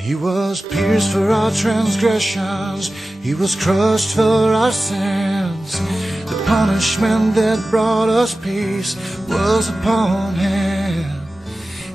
He was pierced for our transgressions, He was crushed for our sins. The punishment that brought us peace was upon Him.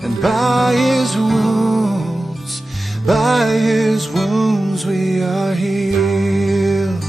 And by His wounds, by His wounds we are healed.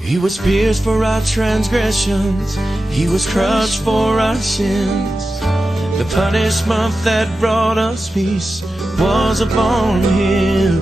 He was pierced for our transgressions, He was crushed for our sins. The punishment that brought us peace was upon Him.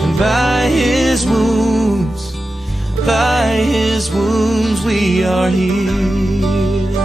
And by His wounds, by His wounds we are healed.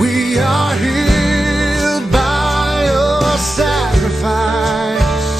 We are healed by your sacrifice,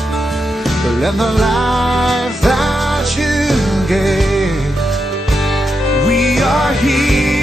Let the life that you gave. We are healed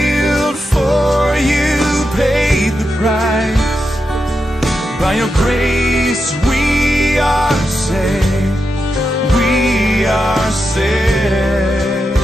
your grace we are saved. We are saved.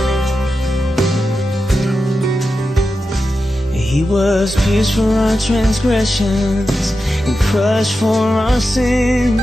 He was pierced for our transgressions and crushed for our sins.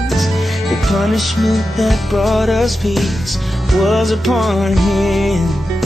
The punishment that brought us peace was upon him.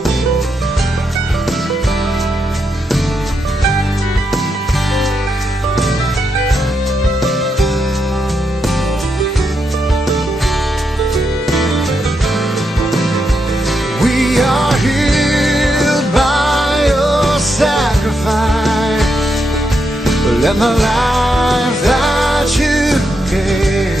And the life that you gave.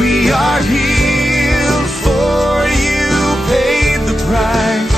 We are healed for you paid the price.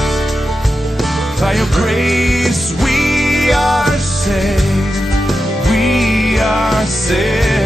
By your grace we are saved. We are saved.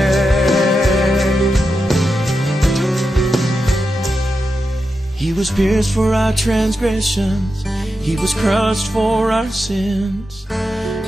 He was pierced for our transgressions. He was crushed for our sins.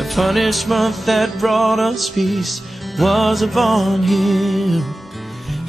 The punishment that brought us peace was upon him.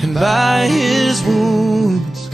And by his wounds,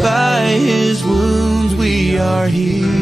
by his wounds we are healed.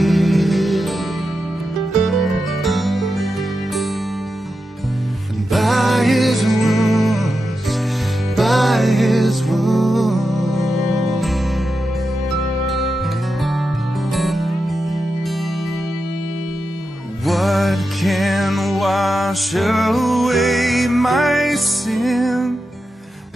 What can wash away my sin?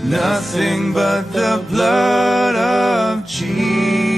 Nothing but the blood of Jesus.